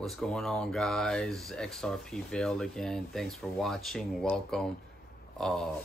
What's going on, guys? XRP Vale again. Thanks for watching. Welcome. Uh,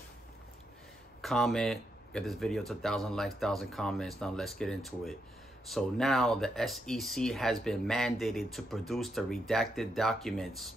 comment. Get this video to a thousand likes, thousand comments. Now let's get into it. So now the SEC has been mandated to produce the redacted documents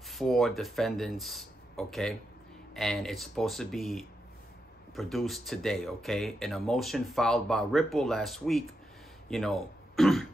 for defendants. Okay, and it's supposed to be produced today. Okay, in a motion filed by Ripple last week, you know.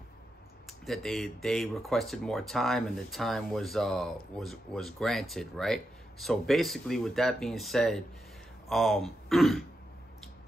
that they they requested more time and the time was uh was was granted right? So basically with that being said um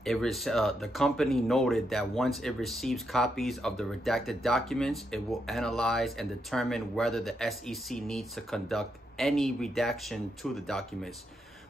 it was uh, the company noted that once it receives copies of the redacted documents it will analyze and determine whether the SEC needs to conduct any redaction to the documents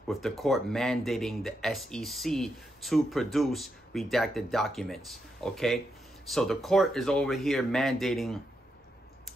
with the court mandating the SEC to produce redacted documents okay? So the court is over here mandating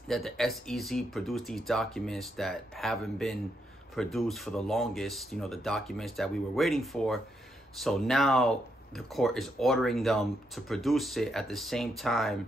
that the SEC produced these documents that haven't been produced for the longest, you know, the documents that we were waiting for. So now the court is ordering them to produce it at the same time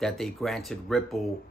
that they granted Ripple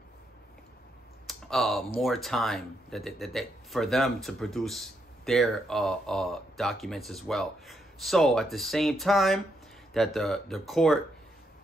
uh, more time that, they, that for them to produce their uh, uh, documents as well. So at the same time that the, the court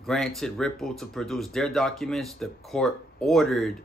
granted Ripple to produce their documents, the court ordered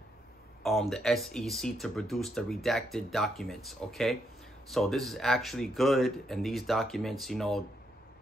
um, the SEC to produce the redacted documents, okay? So this is actually good, and these documents, you know,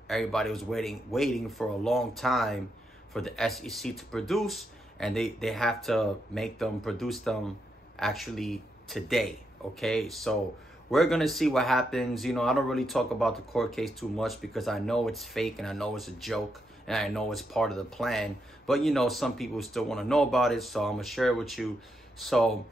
everybody was waiting waiting for a long time for the SEC to produce, and they, they have to make them produce them actually today, okay? So we're going to see what happens. You know, I don't really talk about the court case too much because I know it's fake and I know it's a joke and I know it's part of the plan. But you know, some people still want to know about it, so I'm gonna share it with you. So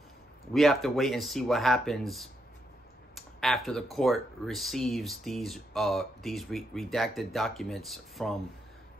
we have to wait and see what happens after the court receives these uh these re redacted documents from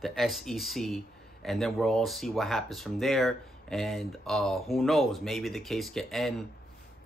the SEC, and then we'll all see what happens from there. And uh, who knows? Maybe the case can end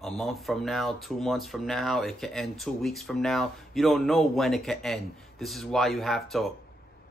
a month from now, two months from now. It can end two weeks from now. You don't know when it can end. This is why you have to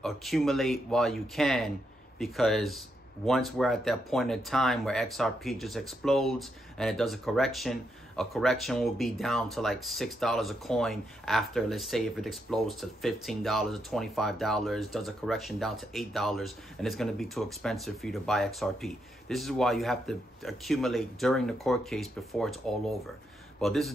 accumulate while you can because once we're at that point in time where XRP just explodes and it does a correction, a correction will be down to like $6 a coin after, let's say, if it explodes to $15 or $25, does a correction down to $8, and it's going to be too expensive for you to buy XRP. This is why you have to accumulate during the court case before it's all over. Well, this is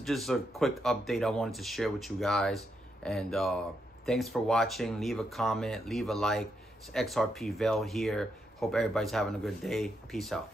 just a quick update I wanted to share with you guys. And, uh, Thanks for watching. Leave a comment, leave a like. It's XRP Vale here. Hope everybody's having a good day. Peace out.